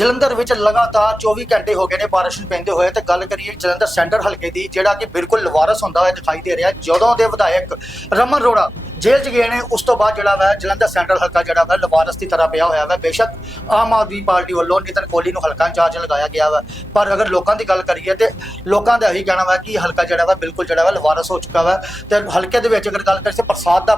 ਜਲੰਧਰ ਵਿੱਚ ਲਗਾਤਾਰ 24 ਘੰਟੇ ਹੋ ਗਏ ਨੇ ਬਾਰਿਸ਼ ਨੂੰ ਪੈਂਦੇ ਹੋਏ ਤੇ ਗੱਲ ਕਰੀਏ ਜਲੰਧਰ ਸੈਂਟਰ ਹਲਕੇ ਦੀ, ਜਿਹੜਾ ਕਿ ਬਿਲਕੁਲ ਲਵਾਰਸ ਹੁੰਦਾ ਹੋਇਆ ਦਿਖਾਈ ਦੇ ਰਿਹਾ। ਜਦੋਂ ਦੇ ਵਿਧਾਇਕ ਰਮਨ ਰੋੜਾ ਜੇਲ੍ਹ 'ਚ ਗਏ ਨੇ, ਉਸ ਤੋਂ ਬਾਅਦ ਜਿਹੜਾ ਵਾ ਜਲੰਧਰ ਸੈਂਟਰਲ ਹਲਕਾ ਜਿਹੜਾ ਵਾ ਲਵਾਰਸ ਦੀ ਤਰ੍ਹਾਂ ਪਿਆ ਹੋਇਆ ਵਾ, ਬੇਸ਼ੱਕ ਆਮ ਆਦਮੀ ਪਾਰਟੀ ਵੱਲੋਂ ਨਿਤਨ ਕੋਹਲੀ ਨੂੰ ਹਲਕਾ ਇੰਚਾਰਜ ਲਗਾਇਆ ਗਿਆ ਵਾ। ਪਰ ਅਗਰ ਲੋਕਾਂ ਦੀ ਗੱਲ ਕਰੀਏ ਤੇ ਲੋਕਾਂ ਦਾ ਇਹੀ ਕਹਿਣਾ ਵਾ ਕਿ ਹਲਕਾ ਜਿਹੜਾ ਵਾ ਬਿਲਕੁਲ ਜਿਹੜਾ ਵਾ ਲਵਾਰਸ ਹੋ ਚੁੱਕਾ ਵਾ। ਤੇ ਹਲਕੇ ਦੇ ਵਿੱਚ ਅਗਰ ਗੱਲ ਕਰੀਏ ਬਰਸਾਤ ਦਾ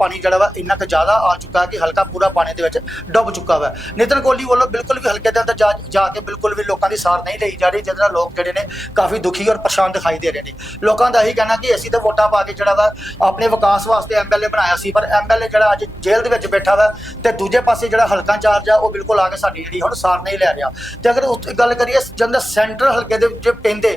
ਪਾਣੀ ਜਿਹੜਾ ਵਾ ਇੰਨਾ ਕੁ ਜ਼ਿਆਦਾ ਆ ਚੁੱਕਾ ਕਿ ਹਲਕਾ ਪੂਰਾ ਪਾਣੀ ਦੇ ਵਿੱਚ ਡੁੱਬ ਚੁੱਕਾ ਵਾ। ਨਿਤਨ ਕੋਹਲੀ ਵੱਲੋਂ ਬਿਲਕੁਲ ਵੀ ਹਲਕੇ ਦੇ ਅੰਦਰ ਜਾ ਜਾ ਕੇ ਬਿਲਕੁਲ ਵੀ ਲੋਕਾਂ ਦੀ ਸਾਰ ਨਹੀਂ ਲਈ ਜਾ ਰਹੀ, ਜਿਹਦੇ ਨਾਲ ਲੋਕ ਜਿਹੜੇ ਨੇ ਕਾਫੀ ਦੁਖੀ ਔਰ ਪਰੇਸ਼ਾਨ ਦਿਖਾਈ ਦੇ ਰਹੇ ਨੇ। ਲੋਕਾਂ ਦਾ ਇਹੀ ਕਹਿਣਾ ਕਿ ਅਸੀਂ ਤਾਂ ਵੋਟਾਂ ਪਾ ਕੇ ਜਿਹੜਾ ਵਾ ਆਪਣੇ ਵਿਕਾਸ ਵਾਸਤੇ ਐਮਐਲਏ ਬਣਾਇਆ ਸੀ। ਪਰ ਐਮਐਲਏ ਜਿਹੜਾ ਅੱਜ ਜੇਲ੍ਹ ਦੇ ਵਿੱਚ ਬੈਠਾ ਵਾ ਤੇ ਦੂਜੇ ਪਾਸੇ ਜਿਹੜਾ ਹਲਕਾ ਇੰਚਾਰਜ ਆ, ਉਹ ਬਿਲਕੁਲ ਆ ਕੇ ਸਾਡੀ ਜਿਹੜੀ ਹੁਣ ਸਾਰ ਨਹੀਂ ਲੈ ਰਿਹਾ। ਤੇ ਅਗਰ ਉਸ ਗੱਲ ਕਰੀਏ ਜੰਦਰ ਸੈਂਟਰ ਹਲਕੇ ਦੇ ਵਿੱਚ ਪੈਂਦੇ,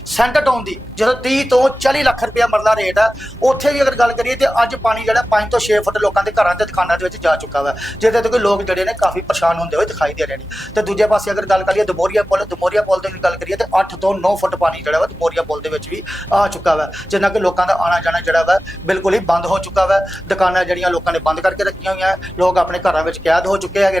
ਸੈਂਟਰ ਟਾਊਨ ਦੀ, ਜਦੋਂ 30 ਤੋਂ 40 ਲੱਖ ਰੁਪਇਆ ਮਰਲਾ ਰੇਟ ਆ, ਉੱਥੇ ਵੀ ਅਗਰ ਗੱਲ ਕਰੀਏ ਤੇ ਅੱਜ ਪਾਣੀ ਜਿਹੜਾ 5 ਤੋਂ 6 ਫੁੱਟ ਲੋਕਾਂ ਦੇ ਘਰਾਂ ਤੇ ਦੁਕਾਨਾਂ ਦੇ ਵਿੱਚ ਜਾ ਚੁੱਕਾ ਵਾ, ਜਿਹਦੇ ਤੋਂ ਕਿ ਲੋਕ ਜਿਹੜੇ ਨੇ ਕਾਫੀ ਪਰੇਸ਼ਾਨ ਹੁੰਦੇ ਹੋਏ ਦਿਖਾਈ ਦੇ ਰਹੇ ਨੇ। ਤੇ ਦੂਜੇ ਪਾਸੇ ਅਗਰ ਗੱਲ ਕਰੀਏ ਦਮੋਰੀਆ ਪੁਲ ਦਮੋਰੀਆ ਪੁਲ ਦੀ ਗੱਲ ਕਰੀਏ ਤੇ 8 ਤੋਂ 9 ਫੁੱਟ ਪਾਣੀ ਜਿਹੜਾ ਵਾ ਦਮੋਰੀਆ ਪੁਲ ਦੇ ਵਿੱਚ ਵੀ ਆ ਚੁੱਕਾ ਵਾ, ਜਿੰਨਾ ਕਿ ਲੋਕਾਂ ਦਾ ਆਣਾ ਜਾਣਾ ਜਿਹੜਾ ਵਾ ਬਿਲਕੁਲ ਹੀ ਬੰਦ ਹੋ ਚੁੱਕਾ ਵਾ। ਦੁਕਾਨਾਂ ਜਿਹੜੀਆਂ ਲੋਕਾਂ ਨੇ ਬੰਦ ਕਰਕੇ ਰੱਖੀਆਂ ਹੋਈਆਂ ਲੋਕ ਆਪਣੇ ਘਰਾਂ ਵਿੱਚ ਕੈਦ ਹੋ ਚੁੱਕੇ ਹੈਗੇ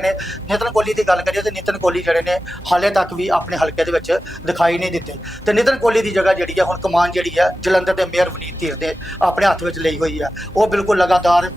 ਨੇ। ਨਿਤਨ ਕੋਹਲੀ ਦੀ ਗੱਲ ਕਰੀਏ ਤੇ ਨਿਤਨ ਕੋਹਲੀ ਜਿਹੜੇ ਨੇ ਹਾਲੇ ਤੱਕ ਵੀ ਆਪਣੇ ਹਲਕੇ ਦੇ ਵਿੱਚ ਦਿਖਾਈ ਨਹੀਂ ਦਿੱਤੇ। ਤੇ ਨਿਤਨ ਕੋਹਲੀ ਦੀ ਜਗ੍ਹਾ ਜਿਹੜੀ ਹੈ ਹੁਣ ਕਮਾਨ ਜਿਹੜੀ ਹੈ ਜਲੰਧਰ ਦੇ ਮੇਅਰ ਵਨੀਤ ਧੀਰ ਦੇ ਆਪਣੇ ਹੱਥ ਵਿੱਚ ਲਈ ਹੋਈ ਹੈ। ਉਹ ਬਿਲਕੁਲ ਲਗਾਤਾਰ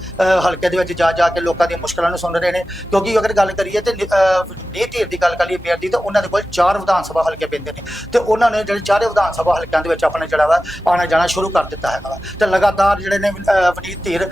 ਹਲਕੇ ਦੇ ਵਿੱਚ ਜਾ ਜਾ ਕੇ ਲੋਕਾਂ ਦੀਆਂ ਮੁਸ਼ਕਲਾਂ ਨੂੰ ਸੁਣ ਰਹੇ ਨੇ। ਕਿਉਂਕਿ ਅਗਰ ਗੱਲ ਕਰੀਏ ਤੇ ਨਿ- ਵਨੀਤ ਧੀਰ ਦੀ ਗੱਲ ਕਰੀਏ ਮੇਅਰ ਦੀ ਤਾਂ ਉਹਨਾਂ ਦੇ ਕੋਲ ਚਾਰ ਵਿਧਾਨ ਸਭਾ ਹਲਕੇ ਪੈਂਦੇ ਨੇ। ਤੇ ਉਹਨਾਂ ਨੇ ਜਿਹੜੇ ਚਾਰੇ ਵਿਧਾਨ ਸਭਾ ਹਲਕਿਆਂ ਦੇ ਵਿੱਚ ਆਪਣਾ ਜਿਹੜਾ ਵਾ ਆਣਾ ਜਾਣਾ ਸ਼ੁਰੂ ਕਰ ਦਿੱਤਾ ਹੈਗਾ ਵਾ। ਤੇ ਲਗਾਤਾਰ ਜਿਹੜੇ ਨੇ ਅ, ਵਨੀਤ ਧੀਰ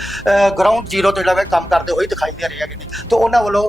ਗਰਾਊਂਡ ਜ਼ੀਰੋ ਤੇ ਜਿਹੜਾ ਵਾ ਕੰਮ ਕਰਦੇ ਹੋਏ ਦਿਖਾਈ ਦੇ ਰਹੇ ਹੈਗੇ ਨੇ। ਤੇ ਉਹਨਾਂ ਵੱਲੋਂ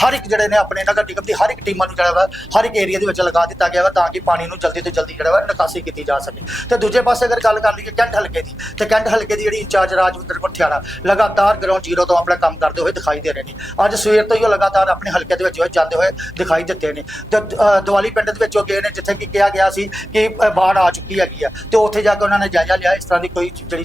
ਹਰ ਇੱਕ ਜਿਹੜੇ ਨੇ ਆਪਣੇ ਨਗਰ ਨਿਗਮ ਦੀ ਹਰ ਇੱਕ ਟੀਮਾਂ ਨੂੰ ਜਿਹੜਾ ਵਾ ਹਰ ਇੱਕ ਏਰੀਆ ਦੇ ਵਿੱਚ ਲਗਾ ਦਿੱਤਾ ਗਿਆ ਵਾ ਤਾਂ ਕਿ ਪਾਣੀ ਨੂੰ ਜਲਦੀ ਤੋਂ ਜਲਦੀ ਜਿਹੜਾ ਵਾ ਨਿਕਾਸੀ ਕੀਤੀ ਜਾ ਸਕੇ। ਤੇ ਦੂਜੇ ਪਾਸੇ ਅਗਰ ਗੱਲ ਕਰ ਲਈਏ ਕੈਂਟ ਹਲਕੇ ਦੀ ਤੇ ਕੈਂਟ ਹਲਕੇ ਦੀ ਜਿਹੜੀ ਇੰਚਾਰਜ ਰਾਜਵਿੰਦਰ ਪਠਿਆਲਾ ਲਗਾਤਾਰ ਗਰਾਊਂਡ ਜ਼ੀਰੋ ਤੋਂ ਆਪਣਾ ਕੰਮ ਕਰਦੇ ਹੋਏ ਦਿਖਾਈ ਦੇ ਰਹੇ ਨੇ। ਅੱਜ ਸਵੇਰ ਤੋਂ ਹੀ ਉਹ ਲਗਾਤਾਰ ਆਪਣੇ ਹਲਕੇ ਦੇ ਵਿੱਚ ਜਾਂਦੇ ਹੋਏ ਦਿਖਾਈ ਦਿੱਤੇ ਨੇ। ਤੇ ਅ, ਦੀਵਾਲੀ ਪਿੰਡ ਦੇ ਵਿੱਚ ਉਹ ਗਏ ਨੇ ਜਿੱਥੇ ਕਿ ਕਿਹਾ ਗਿਆ ਸੀ ਕਿ ਬਾੜ ਆ ਚੁੱਕੀ ਹੈਗੀ ਆ। ਤੇ ਉੱਥੇ ਜਾ ਕੇ ਉਹਨਾਂ ਨੇ ਜਾਇਜ਼ਾ ਲਿਆ ਇਸ ਤਰ੍ਹਾਂ ਦੀ ਕੋਈ ਜਿਹੜੀ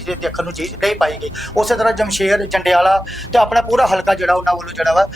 ਚੀਜ਼ ਦੇਖਣ ਨੂੰ ਚੀਜ਼ ਨਹੀਂ ਪਾਈ ਗਈ। ਉਸੇ ਤਰ੍ਹਾਂ ਜਮਸ਼ੇਰ ਜੰਡਿਆਲਾ ਤੇ ਆਪਣਾ ਪੂਰਾ ਹਲਕਾ ਜਿਹੜਾ ਉਹਨਾਂ ਵੱਲੋਂ ਜਿਹੜਾ ਵਾ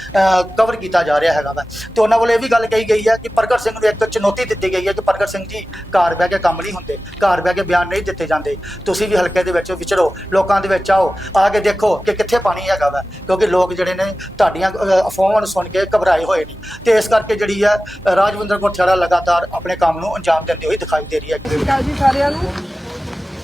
ਕਵਰ ਕੀਤਾ ਜਾ ਰਿਹਾ ਹੈਗਾ ਵਾ। ਤੇ ਉਹਨਾਂ ਵੱਲੋਂ ਇਹ ਵੀ ਗੱਲ ਕਹੀ ਗਈ ਹੈ ਕਿ ਪ੍ਰਗਟ ਸਿੰਘ ਨੂੰ ਇੱਕ ਚੁਣੌਤੀ ਦਿੱਤੀ ਗਈ ਹੈ ਕਿ ਪ੍ਰਗਟ ਸਿੰਘ ਜੀ ਘਰ ਬਹਿ ਕੇ ਕੰਮ ਨਹੀਂ ਹੁੰਦੇ ਘਰ ਬਹਿ ਕੇ ਬਿਆਨ ਨਹੀਂ ਦਿੱਤੇ ਜਾਂਦੇ। ਤੁਸੀਂ ਵੀ ਹਲਕੇ ਦੇ ਵਿੱਚ ਵਿਚਰੋ ਲੋਕਾਂ ਦੇ ਵਿੱਚ ਆਓ ਆ ਕੇ ਦੇਖੋ ਕਿ ਕਿੱਥੇ ਪਾਣੀ ਹੈਗਾ ਵਾ ਕਿਉਂਕਿ ਲੋਕ ਜਿਹੜੇ ਨੇ ਤੁਹਾਡੀਆਂ ਅ, ਅਫਵਾਹਾਂ ਨੂੰ ਸੁਣ ਕੇ ਘਬਰਾਏ ਹੋਏ ਨੇ। ਤੇ ਇਸ ਕਰਕੇ ਜਿਹੜੀ ਹੈ ਰਾਜਵਿੰਦਰ ਕੋਠਿਆੜਾ ਲਗਾਤਾਰ ਆਪਣੇ ਕੰਮ ਨੂੰ ਅੰਜਾਮ ਦਿੰਦੇ ਹੋਏ ਦਿਖਾਈ ਦੇ ਰਹੀ ਹੈ। ਜੀ ਸਾਰਿਆਂ ਨੂੰ।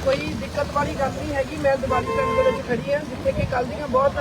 ਕੋਈ ਦਿੱਕਤ ਵਾਲੀ ਗੱਲ ਨਹੀਂ ਹੈਗੀ। ਮੈਂ ਦੀਵਾਲੀ ਪਿੰਡ ਦੇ ਵਿੱਚ ਖੜੀ ਹਾਂ, ਜਿੱਥੇ ਕਿ ਕੱਲ੍ਹ ਦੀਆਂ ਬਹੁਤ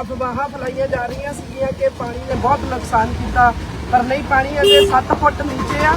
ਅਫਵਾਹਾਂ ਫੈਲਾਈਆਂ ਜਾ ਰਹੀਆਂ ਸੀਗੀਆਂ ਕਿ ਪਾਣੀ ਨੇ ਬਹੁਤ ਨੁਕਸਾਨ ਕੀਤਾ, ਪਰ ਨਹੀਂ, ਪਾਣੀ ਅਜੇ 7 ਫੁੱਟ ਨੀਚੇ ਆ।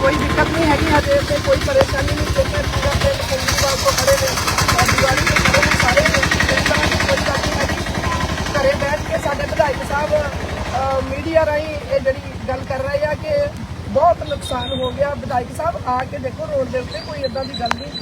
ਕੋਈ ਦਿੱਕਤ ਨਹੀਂ ਹੈਗੀ, ਹਜੇ ਤੇ ਕੋਈ ਪਰੇਸ਼ਾਨੀ ਨਹੀਂ ਕਿਉਂਕਿ ਪੂਰਾ ਪਿੰਡ ਕੰਗੂਵਾਲ ਤੋਂ ਖੜੇ ਨੇ। ਔਰ ਦਿਵਾਲੀ ਤੇ ਖੜੇ ਨੇ ਸਾਰੇ ਨੇ ਦੀ ਕੋਈ ਗੱਲ ਨਹੀਂ ਹੈਗੀ। ਘਰੇ ਬੈਠ ਕੇ ਸਾਡੇ ਵਿਧਾਇਕ ਸਾਹਿਬ ਮੀਡੀਆ ਰਾਹੀਂ ਇਹ ਜਿਹੜੀ ਗੱਲ ਕਰ ਰਹੇ ਆ ਕਿ ਬਹੁਤ ਨੁਕਸਾਨ ਹੋ ਗਿਆ। ਵਿਧਾਇਕ ਸਾਹਿਬ, ਆ ਕੇ ਦੇਖੋ ਰੋਡ ਦੇ ਉੱਤੇ ਕੋਈ ਇਦਾਂ ਦੀ ਗੱਲ ਨਹੀਂ।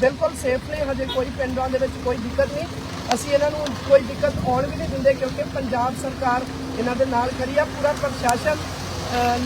ਬਿਲਕੁਲ ਸੇਫ ਨੇ, ਹਜੇ ਕੋਈ ਪਿੰਡਾਂ ਦੇ ਵਿੱਚ ਕੋਈ ਦਿੱਕਤ ਨਹੀਂ। ਅਸੀਂ ਇਹਨਾਂ ਨੂੰ ਕੋਈ ਦਿੱਕਤ ਆਉਣ ਵੀ ਨਹੀਂ ਦਿੰਦੇ, ਕਿਉਂਕਿ ਪੰਜਾਬ ਸਰਕਾਰ ਇਹਨਾਂ ਦੇ ਨਾਲ ਖੜੀ ਆ, ਪੂਰਾ ਪ੍ਰਸ਼ਾਸਨ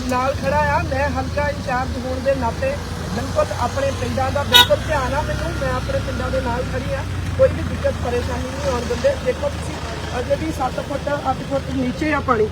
ਨਾਲ ਖੜਾ ਆ। ਮੈਂ ਹਲਕਾ ਇੰਚਾਰਜ ਹੋਣ ਦੇ ਨਾਤੇ ਬਿਲਕੁਲ ਆਪਣੇ ਪਿੰਡਾਂ ਦਾ ਬਿਲਕੁਲ ਧਿਆਨ ਆ ਮੈਨੂੰ। ਮੈਂ ਆਪਣੇ ਪਿੰਡਾਂ ਦੇ ਨਾਲ ਖੜੀ ਆ। ਕੋਈ ਵੀ ਦਿੱਕਤ, ਪਰੇਸ਼ਾਨੀ ਨਹੀਂ ਆਉਣ ਦਿੰਦੇ। ਦੇਖੋ ਤੁਸੀਂ, ਅਜੇ ਵੀ 7 ਫੁੱਟ 8 ਫੁੱਟ ਨੀਚੇ ਆ ਪਾਣੀ।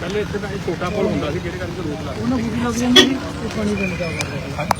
ਪਹਿਲੇ ਇੱਥੇ ਤਾਂ ਇਹ ਛੋਟਾ ਪੁਲ ਹੁੰਦਾ ਸੀ ਜਿਹੜੇ ਕਰਕੇ ਰੋਕ ਲੱਗਦੀ ਉਹਨਾਂ ਬੁੱਢੀ ਲੱਗ ਜਾਂਦੀ ਸੀ ਤੇ ਪਾਣੀ ਬੰਦ ਕਰ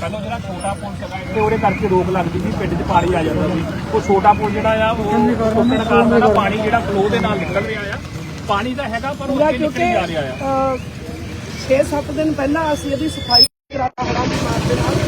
ਪਹਿਲਾਂ ਜਿਹੜਾ ਛੋਟਾ ਪੁਲ ਸੀਗਾ ਤੇ ਉਹਦੇ ਕਰਕੇ ਰੋਕ ਲੱਗਦੀ ਸੀ ਪਿੰਡ 'ਚ ਪਾਣੀ ਆ ਜਾਂਦਾ ਸੀ। ਉਹ ਛੋਟਾ ਪੁਲ ਜਿਹੜਾ ਆ ਉਹ ਟੁੱਟਣ ਕਾਰਨ ਜਿਹੜਾ ਪਾਣੀ ਜਿਹੜਾ ਫਲੋ ਦੇ ਨਾਲ ਨਿਕਲ ਰਿਹਾ ਆ। ਪਾਣੀ ਤਾਂ ਹੈਗਾ ਪਰ ਉਹ ਨਿਕਲ ਜਾ ਰਿਹਾ ਆ। 6-7 ਦਿਨ ਪਹਿਲਾਂ ਅਸੀਂ ਇਹਦੀ ਸਫ਼ਾਈ ਕਰਾਤਾ ਹੜਾਂ ਦੀ ਮਾਰ ਦੇ ਨਾਲ।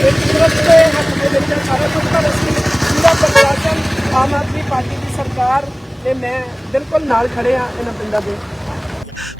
ਇਹ ਕੁਦਰਤ ਦੇ ਹੱਥ ਦੇ ਵਿੱਚ ਹੈ ਸਾਰਾ ਕੁਝ ਪਰ ਅਸੀਂ ਪੂਰਾ ਪ੍ਰਸ਼ਾਸਨ ਆਮ ਆਦਮੀ ਪਾਰਟੀ ਦੀ ਸਰਕਾਰ ਤੇ ਮੈਂ ਬਿਲਕੁਲ ਨਾਲ ਖੜੇ ਆ ਇਹਨਾਂ ਪਿੰਡਾਂ ਦੇ।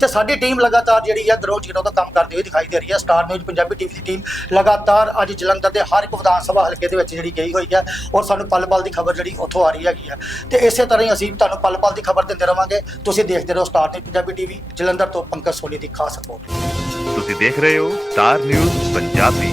ਤੇ ਸਾਡੀ ਟੀਮ ਲਗਾਤਾਰ ਜਿਹੜੀ ਹੈ ਗਰਾਊਂਡ ਜ਼ੀਰੋ ਤੋਂ ਕੰਮ ਕਰਦੀ ਹੋਈ ਦਿਖਾਈ ਦੇ ਰਹੀ ਹੈ ਸਟਾਰ ਨਿਊਜ਼ ਪੰਜਾਬੀ ਟੀਵੀ ਦੀ ਟੀਮ ਲਗਾਤਾਰ ਅੱਜ ਜਲੰਧਰ ਦੇ ਹਰ ਇੱਕ ਵਿਧਾਨ ਸਭਾ ਹਲਕੇ ਦੇ ਵਿੱਚ ਜਿਹੜੀ ਗਈ ਹੋਈ ਹੈ ਔਰ ਸਾਨੂੰ ਪਲ-ਪਲ ਦੀ ਖਬਰ ਜਿਹੜੀ ਉੱਥੋਂ ਆ ਰਹੀ ਹੈਗੀ ਹੈ ਤੇ ਇਸੇ ਤਰ੍ਹਾਂ ਹੀ ਅਸੀਂ ਤੁਹਾਨੂੰ ਪਲ-ਪਲ ਦੀ ਖਬਰ ਦਿੰਦੇ ਰਵਾਂਗੇ। ਤੁਸੀਂ ਦੇਖਦੇ ਰਹੋ star news Punjabi TV, Jalandhar ਤੋਂ ਪੰਕਜ ਸੋਨੀ ਦੀ ਖਾਸ ਰਿਪੋਰਟ। ਤੁਸੀਂ ਦੇਖ ਰਹੇ ਹੋ ਸਟਾਰ ਨਿਊਜ਼ ਪੰਜਾਬੀ।